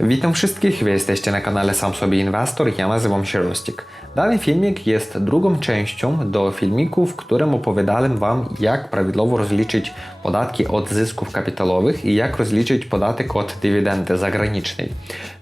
Witam wszystkich, wy jesteście na kanale Sam Sobie Inwestor, ja nazywam się Rostik. Dany filmik jest drugą częścią do filmiku, w którym opowiadałem Wam, jak prawidłowo rozliczyć podatki od zysków kapitałowych i jak rozliczyć podatek od dywidendy zagranicznej.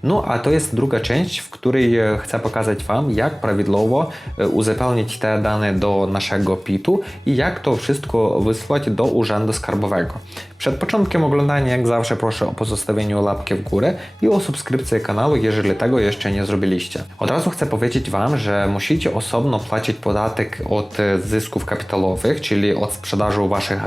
No a to jest druga część, w której e, chcę pokazać Wam, jak prawidłowo e, uzupełnić te dane do naszego PIT-u i jak to wszystko wysłać do Urzędu Skarbowego. Przed początkiem oglądania, jak zawsze, proszę o pozostawienie łapki w górę i o subskrypcję kanału, jeżeli tego jeszcze nie zrobiliście. Od razu chcę powiedzieć Wam, że musicie osobno płacić podatek od e, zysków kapitalowych, czyli od sprzedaży Waszych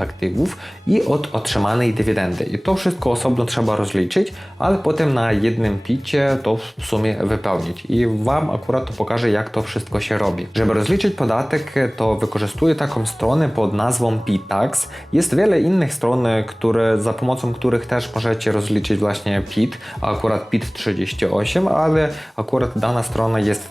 aktywów i od otrzymanej dywidendy. I to wszystko osobno trzeba rozliczyć, ale potem na jednym picie to w sumie wypełnić. I Wam akurat to pokażę, jak to wszystko się robi. Żeby rozliczyć podatek, to wykorzystuję taką stronę pod nazwą PITAX. Jest wiele innych stron, które, za pomocą których też możecie rozliczyć właśnie PIT, akurat PIT 38, ale akurat dana strona jest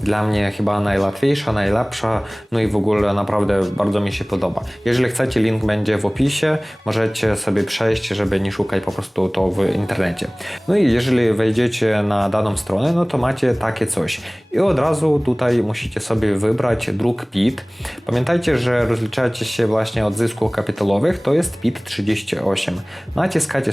dla mnie chyba najłatwiejsza, najlepsza, no i w ogóle naprawdę bardzo mi się podoba. Jeżeli chcecie, link będzie w opisie, możecie sobie przejść, żeby nie szukać po prostu to w internecie. No i jeżeli wejdziecie na daną stronę, no to macie takie coś. I od razu tutaj musicie sobie wybrać druk PIT. Pamiętajcie, że rozliczacie się właśnie od zysków kapitalowych, to jest PIT 38. Naciskacie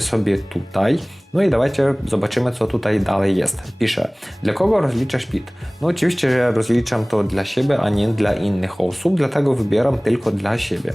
sobie tutaj. No i dawajcie zobaczymy, co tutaj dalej jest. Pisze, dla kogo rozliczasz PIT? No oczywiście, że rozliczam to dla siebie, a nie dla innych osób, dlatego wybieram tylko dla siebie.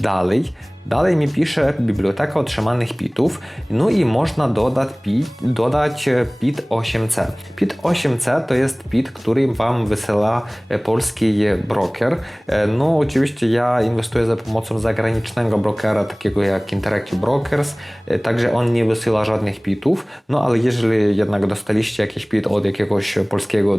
Dalej, dalej mi pisze biblioteka otrzymanych PIT-ów, no i można dodać PIT, dodać PIT 8C. PIT 8C to jest PIT, który Wam wysyła e, polski broker. E, No oczywiście ja inwestuję za pomocą zagranicznego brokera, takiego jak Interactive Brokers, e, także on nie wysyła żadnych PIT-ów, no ale jeżeli jednak dostaliście jakiś PIT od jakiegoś polskiego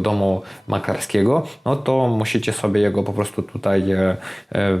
domu maklerskiego, no to musicie sobie jego po prostu tutaj e, e,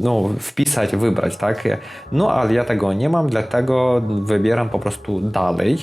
no, wpisać, wybrać, tak? No ale ja tego nie mam, dlatego wybieram po prostu dalej.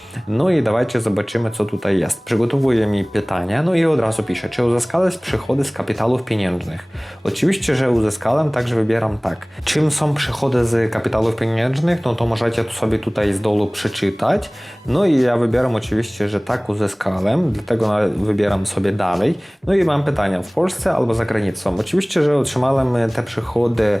No i dawajcie zobaczymy, co tutaj jest. Przygotowuję mi pytania, no i od razu piszę, czy uzyskałeś przychody z kapitałów pieniężnych? Oczywiście, że uzyskałem, także wybieram tak. Czym są przychody z kapitałów pieniężnych? No to możecie sobie tutaj z dolu przeczytać. No i ja wybieram oczywiście, że tak uzyskałem, dlatego wybieram sobie dalej. No i mam pytania w Polsce albo za granicą. Oczywiście, że otrzymałem te przychody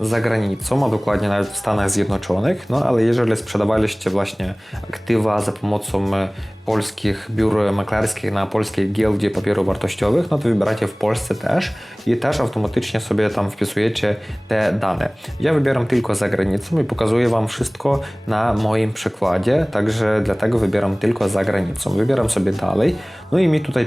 za granicą, dokładnie nawet w Stanach Zjednoczonych, no ale jeżeli sprzedawaliście właśnie aktywa za pomocą e, polskich biur maklerskich na polskiej giełdzie papierów wartościowych, no to wybieracie w Polsce też i też automatycznie sobie tam wpisujecie te dane. Ja wybieram tylko za granicą i pokazuję Wam wszystko na moim przykładzie, także dlatego wybieram tylko za granicą. Wybieram sobie dalej, no i mi tutaj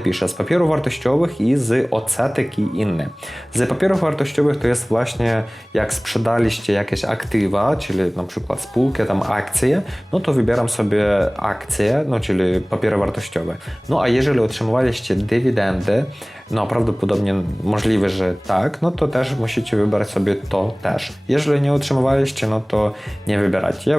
pisze z papierów wartościowych i z odsetek i inne. Z papierów wartościowych to jest właśnie jak sprzedaliście jakieś aktywa, czyli na przykład spółkę, tam akcje, no to wybieram sobie akcje, no czyli papiery wartościowe. No a jeżeli otrzymywaliście dywidendy, no prawdopodobnie możliwe, że tak, no to też musicie wybrać sobie to też. Jeżeli nie otrzymywaliście, no to nie wybierajcie. Ja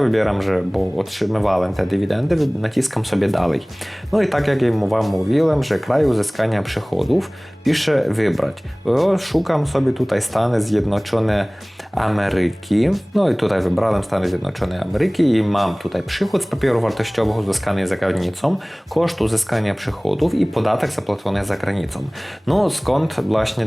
wybieram, że bo otrzymywałem te dywidendy, naciskam sobie dalej. No i tak jak ja Wam mówiłem, że kraj uzyskania przychodów, piszę wybrać. O, Szukam sobie tutaj Stany Zjednoczone Ameryki. No i tutaj wybrałem Stany Zjednoczone Ameryki i mam tutaj przychód z papierów wartościowych uzyskany za granicą, koszt uzyskania przychodów i podatek zapłacony za granicą. No skąd właśnie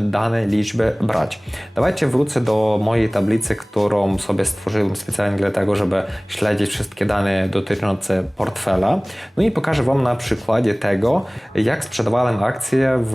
dane liczby brać? Dawajcie wrócę do mojej tablicy, którą sobie stworzyłem specjalnie dlatego, żeby śledzić wszystkie dane dotyczące portfela. No i pokażę Wam na przykładzie tego, jak sprzedawałem akcje w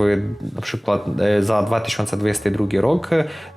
na przykład e, za 2022 rok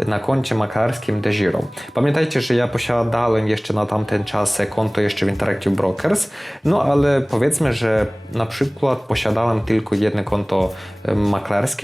na koncie maklerskim DeGiro. Pamiętajcie, że ja posiadałem jeszcze na tamten czas konto jeszcze w Interactive Brokers, no ale powiedzmy, że na przykład posiadałem tylko jedno konto e,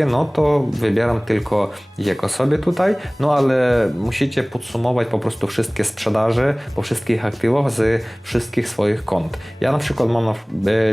no to wybieram tylko jego sobie tutaj, no ale musicie podsumować po prostu wszystkie sprzedaże po wszystkich aktywach z wszystkich swoich kont. Ja na przykład mam e,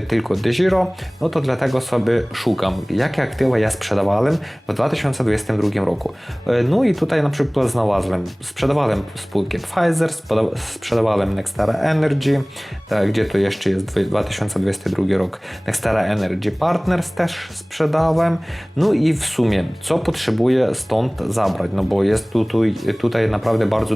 tylko DeGiro, no to dlatego sobie szukam, jakie aktywa ja sprzedawałem w 2022 roku. E, No i tutaj na przykład znalazłem, sprzedawałem spółkę Pfizer, sprzeda- sprzedawałem Nextara Energy, tak, gdzie to jeszcze jest dwy- 2022 rok, Nextara Energy Partners też sprzedałem, no i i w sumie, co potrzebuję stąd zabrać? No bo jest tutaj, tutaj naprawdę bardzo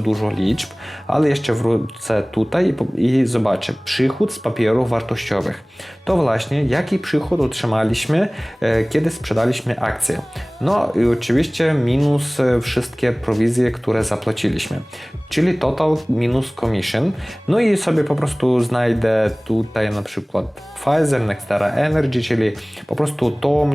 dużo liczb, ale jeszcze wrócę tutaj i, i zobaczę. Przychód z papierów wartościowych. To właśnie jaki przychód otrzymaliśmy, e, kiedy sprzedaliśmy akcje. No i oczywiście minus e, wszystkie prowizje, które zapłaciliśmy. Czyli total minus commission. No i sobie po prostu znajdę tutaj na przykład Pfizer, Nextera Energy, czyli po prostu tą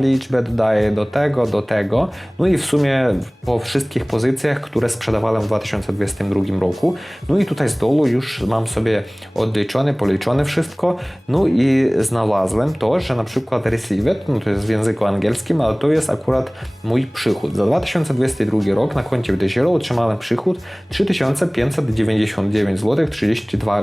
liczbę dodaję do tego, do tego. No i w sumie po wszystkich pozycjach, które sprzedawałem w 2022 roku. No i tutaj z dołu już mam sobie odliczone, policzone wszystko. No i znalazłem to, że na przykład received, no to jest w języku angielskim, ale to jest akurat mój przychód. Za 2022 rok na koncie w DeGiro otrzymałem przychód 3599 zł 32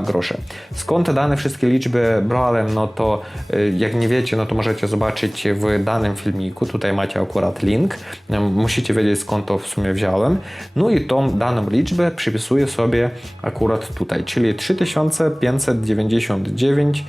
grosze. Skąd dane wszystkie liczby brałem, no to y, jak nie wiecie, no to możecie zobaczyć w danym filmiku. Tutaj macie akurat link. Musicie wiedzieć skąd to w sumie wziąłem. No i tą daną liczbę przypisuję sobie akurat tutaj, czyli 3599 e,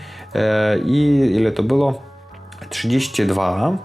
i ile to było? 32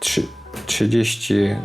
trzy- 30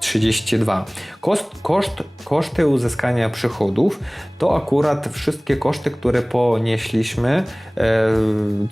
32. Koszt, koszt, koszty uzyskania przychodów to akurat wszystkie koszty, które ponieśliśmy, e,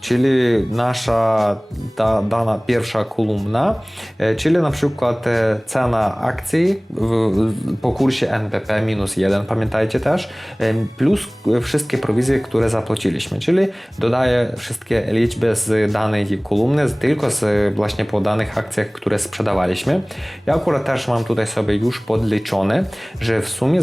czyli nasza ta dana pierwsza kolumna, e, czyli na przykład e, cena akcji w, w, po kursie NBP minus 1, pamiętajcie też, e, plus wszystkie prowizje, które zapłaciliśmy, czyli dodaję wszystkie liczby z danej kolumny, tylko z właśnie po danych akcjach, które sprzedawaliśmy. Ja akurat też mam tutaj sobie już podliczone, że w sumie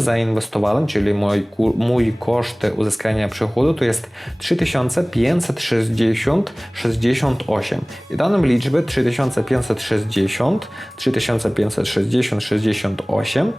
zainwestowałem, czyli mój, mój koszt uzyskania przychodu to jest 3560,68 i daną liczbę 3560, 3560,68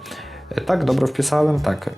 tak, dobrze wpisałem? Tak.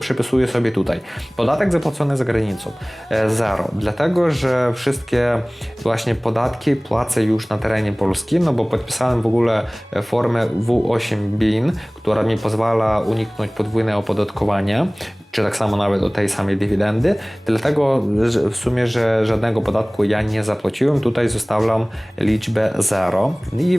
Przypisuję sobie tutaj. Podatek zapłacony za granicą. E, Zero. Dlatego, że wszystkie właśnie podatki płacę już na terenie Polski, no bo podpisałem w ogóle e, formę W8 BIN, która mi pozwala uniknąć podwójnego opodatkowania, czy tak samo nawet o tej samej dywidendy. Dlatego w sumie, że żadnego podatku ja nie zapłaciłem. Tutaj zostawiam liczbę 0 i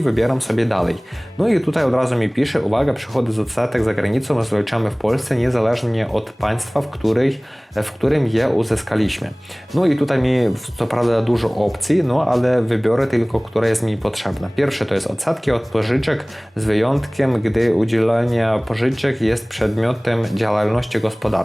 wybieram sobie dalej. No i tutaj od razu mi pisze, uwaga, przychody z odsetek za granicą rozliczamy w Polsce niezależnie od państwa, w, której, w którym je uzyskaliśmy. No i tutaj mi co prawda dużo opcji, no ale wybiorę tylko, która jest mi potrzebna. Pierwsze to jest odsetki od pożyczek z wyjątkiem, gdy udzielenie pożyczek jest przedmiotem działalności gospodarczej.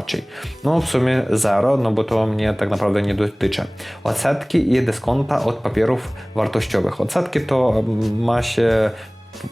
No w sumie zero, no bo to mnie tak naprawdę nie dotyczy. Odsetki i dyskonta od papierów wartościowych. Odsetki to mm, ma się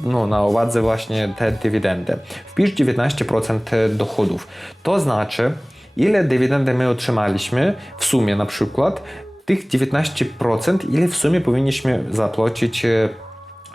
no, na uwadze właśnie te dywidendy. Wpisz 19% dochodów. To znaczy, ile dywidendy my otrzymaliśmy w sumie na przykład, tych 19%, ile w sumie powinniśmy zapłacić e,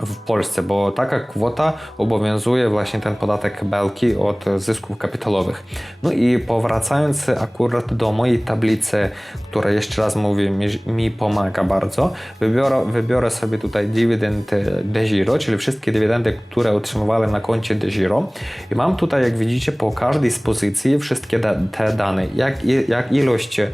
w Polsce, bo taka kwota obowiązuje właśnie ten podatek belki od zysków kapitalowych. No i powracając akurat do mojej tablicy, która jeszcze raz mówię, mi, mi pomaga bardzo, wybiorę, wybiorę sobie tutaj dywidendy DeGiro, czyli wszystkie dywidendy, które otrzymywałem na koncie DeGiro i mam tutaj, jak widzicie, po każdej z pozycji wszystkie te dane, jak, jak ilość e,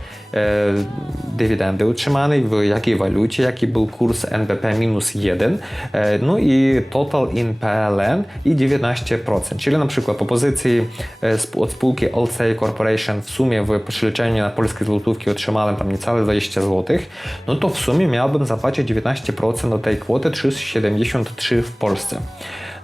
dywidendy utrzymanej, w jakiej walucie, jaki był kurs NBP minus 1, e, no i total in PLN i 19%, czyli na przykład po pozycji e, od spółki LC Corporation w sumie w przeliczeniu na polskie złotówki otrzymałem tam niecałe 20 zł, no to w sumie miałbym zapłacić 19% do tej kwoty 373 w Polsce.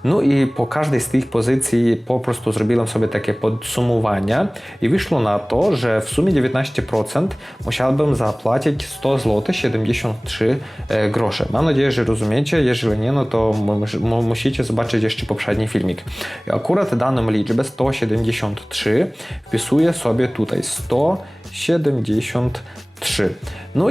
No i po każdej z tych pozycji po prostu zrobiłem sobie takie podsumowanie i wyszło na to, że w sumie 19% musiałbym zapłacić 100 zł 73 e, grosze. Mam nadzieję, że rozumiecie. Jeżeli nie, no to mu- mu- musicie zobaczyć jeszcze poprzedni filmik. Akurat daną liczbę 173 wpisuję sobie tutaj 173. 3. No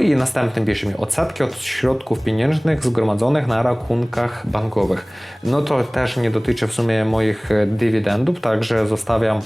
i następnym piszemy odsetki od środków pieniężnych zgromadzonych na rachunkach bankowych. No to też nie dotyczy w sumie moich e, dywidendów, także zostawiam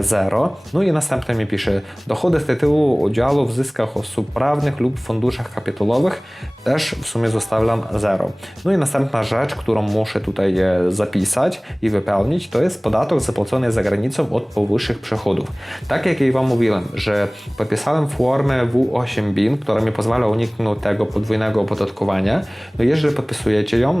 0. No i następnie mi pisze dochody z tytułu udziału w zyskach osób prawnych lub funduszach kapitalowych też w sumie zostawiam 0. No i następna rzecz, którą muszę tutaj e, zapisać i wypełnić, to jest podatek zapłacony za granicą od powyższych przychodów. Tak jak i Wam mówiłem, że podpisałem formę W8BIN, która mi pozwala uniknąć tego podwójnego opodatkowania. No jeżeli podpisujecie ją,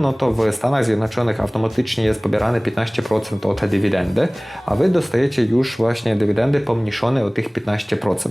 no to w Stanach Zjednoczonych automatycznie jest pobierane 15% od dywidendy, a Wy dostajecie już właśnie dywidendy pomniejszone o tych 15%.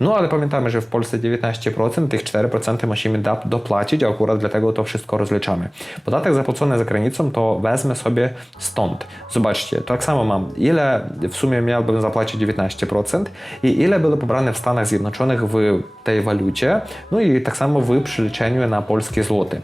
No ale pamiętamy, że w Polsce 19%, tych 4% musimy dopłacić, a akurat dlatego to wszystko rozliczamy. Podatek zapłacony za granicą to wezmę sobie stąd. Zobaczcie, tak samo mam, ile w sumie miałbym zapłacić 19% i ile było pobrane w Stanach Zjednoczonych w tej walucie, no i tak samo w przeliczeniu na polskie złoty.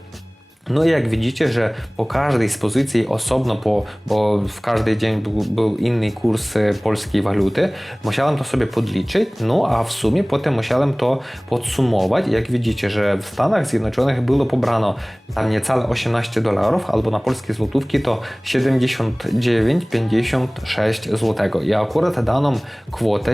No i jak widzicie, że po każdej z pozycji osobno, po, bo w każdy dzień był, był inny kurs e, polskiej waluty, musiałem to sobie podliczyć, no a w sumie potem musiałem to podsumować. Jak widzicie, że w Stanach Zjednoczonych było pobrano tam niecałe 18 dolarów, albo na polskie złotówki to 79,56 złotego. I akurat daną kwotę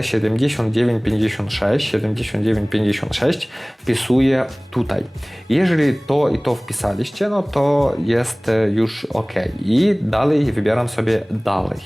79,56, 79,56 wpisuję tutaj. Jeżeli to i to wpisaliście, no to jest e, już ok. I dalej wybieram sobie dalej.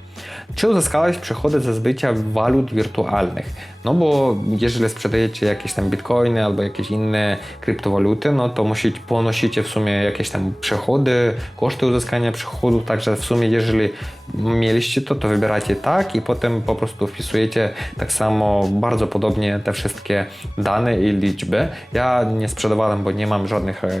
Czy uzyskałeś przychody ze zbycia walut wirtualnych? No bo jeżeli sprzedajecie jakieś tam bitcoiny albo jakieś inne kryptowaluty, no to musicie, ponosicie w sumie jakieś tam przychody, koszty uzyskania przychodów, także w sumie jeżeli mieliście to, to wybieracie tak i potem po prostu wpisujecie tak samo bardzo podobnie te wszystkie dane i liczby. Ja nie sprzedawałem, bo nie mam żadnych e,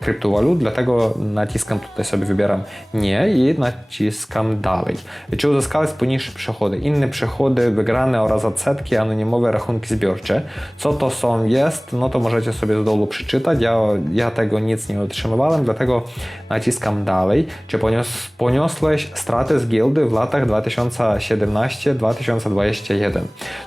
kryptowalut, dlatego naciskam tutaj sobie wybieram nie i naciskam dalej. Czy uzyskałeś poniższe przychody? Inne przychody, wygrane oraz odsetki, anonimowe rachunki zbiorcze. Co to są jest, no to możecie sobie z dolu przeczytać. Ja, ja tego nic nie otrzymywałem, dlatego naciskam dalej. Czy ponios, poniosłeś straty z giełdy w latach 2017-2021?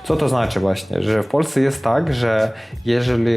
Co to znaczy właśnie? Że w Polsce jest tak, że jeżeli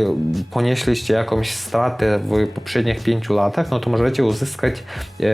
ponieśliście jakąś stratę w poprzednich 5 latach, no to możecie uzyskać, e,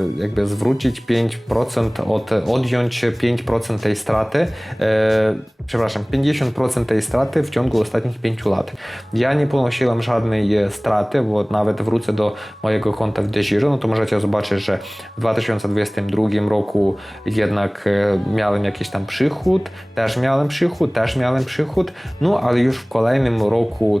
jakby zwrócić 5% od, odjąć 5% tej straty, e, przepraszam, 50% tej straty w ciągu ostatnich 5 lat. Ja nie ponosiłem żadnej e, straty, bo nawet wrócę do mojego konta w Desire, no to możecie zobaczyć, że w 2022 roku jednak e, miałem jakiś tam przychód, też miałem przychód, też miałem przychód, no ale już w kolejnym roku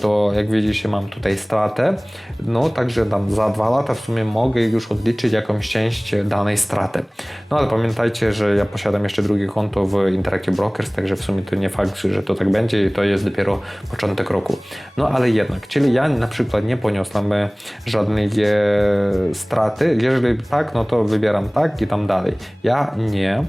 to jak widzicie mam tutaj stratę, no także tam za dwa lata w sumie mogę już odliczyć jakąś część danej straty. No ale pamiętajcie, że ja posiadam jeszcze drugie konto w Interactive Brokers, także w sumie to nie fakt, że to tak będzie i to jest dopiero początek roku. No ale jednak, czyli ja na przykład nie poniosłem e, żadnej e, straty. Jeżeli tak, no to wybieram tak i tam dalej. Ja nie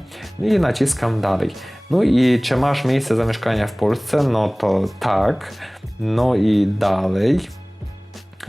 i naciskam dalej. No i czy masz miejsce zamieszkania w Polsce? No to tak. No i dalej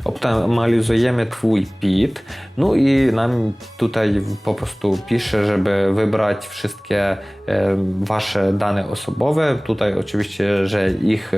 optymalizujemy Twój PIT, no i nam tutaj po prostu pisze, żeby wybrać wszystkie Wasze dane osobowe. Tutaj oczywiście, że ich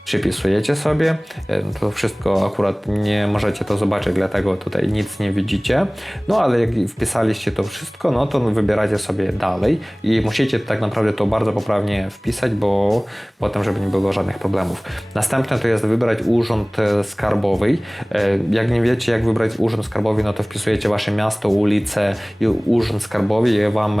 przypisujecie sobie. E, To wszystko akurat nie możecie to zobaczyć, dlatego tutaj nic nie widzicie. No ale jak wpisaliście to wszystko, no to wybieracie sobie dalej i musicie tak naprawdę to bardzo poprawnie wpisać, bo potem, żeby nie było żadnych problemów. Następne to jest wybrać urząd e, skarbowy. E, Jak nie wiecie, jak wybrać urząd skarbowy, no to wpisujecie wasze miasto, ulicę i urząd skarbowy i wam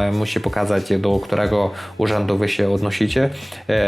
musi pokazać, do którego urzędu wy się odnosicie.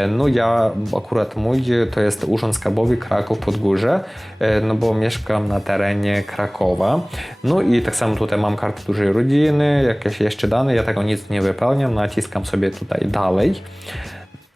No ja akurat mój to jest urząd skarbowy Kraków Podgórze, e, no bo mieszkam na terenie Krakowa. No i tak samo tutaj mam kartę dużej rodziny, jakieś jeszcze dane, ja tego nic nie wypełniam, naciskam sobie tutaj dalej.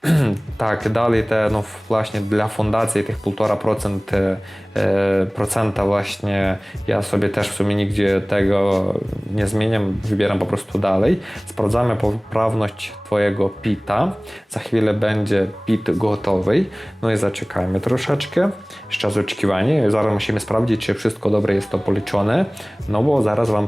Tak, dalej te, no właśnie dla fundacji tych 1,5% e, e, procenta właśnie ja sobie też w sumie nigdzie tego nie zmieniam, wybieram po prostu dalej. Sprawdzamy poprawność Twojego PIT-a. Za chwilę będzie PIT gotowy. No i zaczekajmy troszeczkę. Jeszcze czas oczekiwania. Zaraz musimy sprawdzić, czy wszystko dobre jest to policzone, no bo zaraz Wam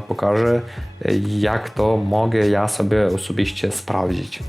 pokażę, jak to mogę ja sobie osobiście sprawdzić.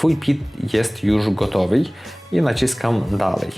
Twój PIT jest już gotowy i naciskam dalej.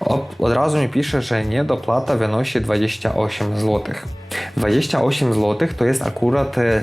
Od, razu mi pisze, że niedopłata wynosi 28 zł. 28 zł to jest akurat e,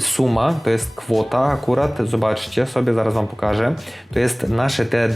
suma, to jest kwota akurat, zobaczcie sobie, zaraz Wam pokażę. To jest nasze te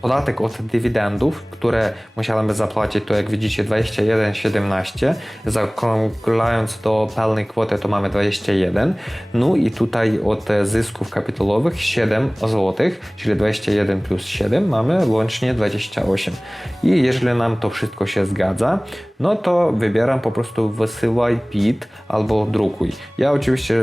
podatek od dywidendów, które musiałem zapłacić, to jak widzicie 21,17. Zaokrąglając do pełnej kwoty to mamy 21. No i tutaj od zysków kapitałowych 7 zł, czyli 21 plus 7 mamy łącznie 28. I jeżeli nam to wszystko się zgadza, no to wybieram po prostu wysyłaj PIT albo drukuj. Ja oczywiście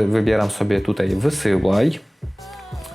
wybieram sobie tutaj wysyłaj.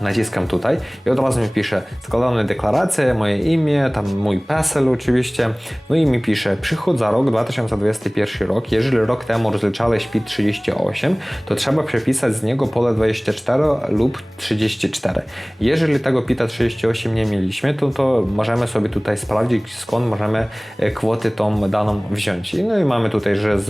Naciskam tutaj i od razu mi pisze składane deklaracje, moje imię, tam mój PESEL oczywiście, no i mi pisze przychód za rok 2021 rok, jeżeli rok temu rozliczałeś PIT 38, to trzeba przepisać z niego pole 24 lub 34. Jeżeli tego PITA 38 nie mieliśmy, to, to możemy sobie tutaj sprawdzić skąd możemy e, kwotę tą daną wziąć. No i mamy tutaj, że z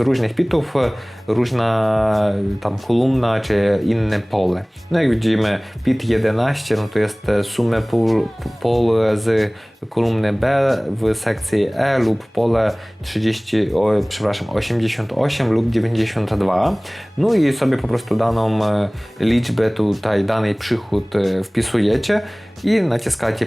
różnych PITów e, różna e, tam kolumna czy inne pole. No jak widzimy PIT 11 no to jest sumę pól, pole z kolumny B w sekcji E lub pole 30, o, przepraszam, 88 lub 92. No i sobie po prostu daną e, liczbę tutaj, dany przychód e, wpisujecie i naciskacie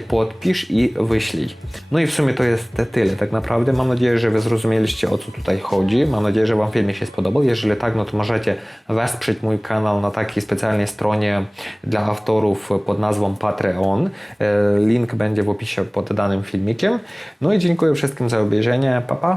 podpisz i wyślij. No i w sumie to jest tyle tak naprawdę. Mam nadzieję, że Wy zrozumieliście o co tutaj chodzi. Mam nadzieję, że Wam filmik się spodobał. Jeżeli tak, no to możecie wesprzeć mój kanał na takiej specjalnej stronie dla autorów pod nazwą Patreon. E, Link będzie w opisie pod filmikiem. No i dziękuję wszystkim za obejrzenie. Pa, pa.